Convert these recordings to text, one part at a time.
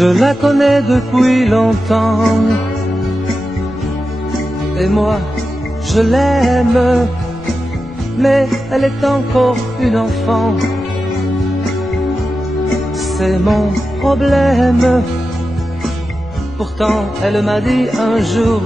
Je la connais depuis longtemps. Et moi, je l'aime. Mais elle est encore une enfant. C'est mon problème. Pourtant, elle m'a dit un jour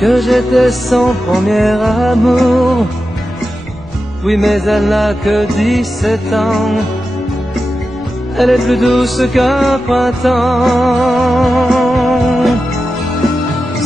que j'étais son premier amour. Oui, mais elle n'a que 17 ans. Elle est plus douce qu'un printemps.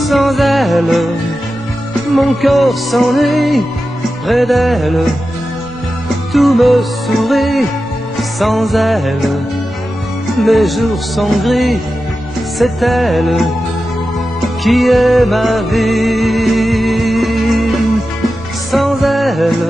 Sans elle, mon corps s'ennuie près d'elle. Tout me sourit sans elle. Mes jours sont gris, c'est elle qui est ma vie. Sans elle,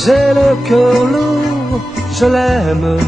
j'ai le cœur lourd, je l'aime,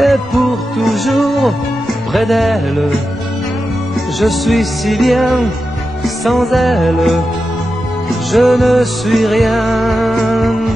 et pour toujours près d'elle, je suis si bien, sans elle, je ne suis rien.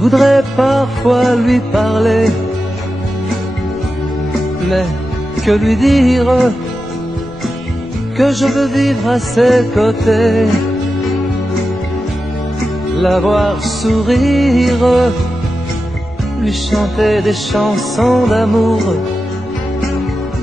Voudrais parfois lui parler, mais que lui dire que je veux vivre à ses côtés, la voir sourire, lui chanter des chansons d'amour,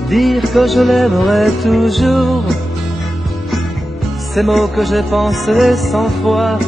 dire que je l'aimerai toujours, ces mots que j'ai pensés cent fois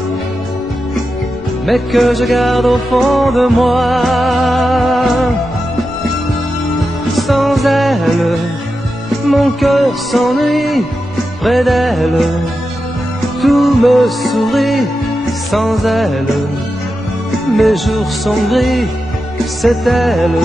mais que je garde au fond de moi. Sans elle, mon cœur s'ennuie près d'elle, tout me sourit. Sans elle, mes jours sont gris, c'est elle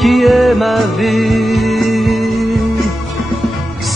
qui est ma vie.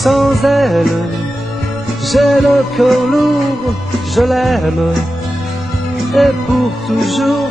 Sans elle, j'ai le cœur lourd, je l'aime toujours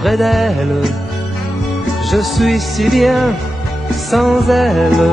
près d'elle. Je suis si bien sans elle,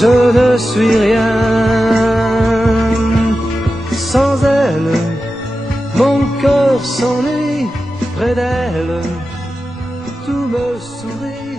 je ne suis rien. Sans elle, mon cœur s'ennuie près d'elle, tout me sourit.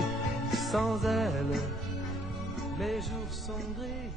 Sans elle, mes jours sont gris.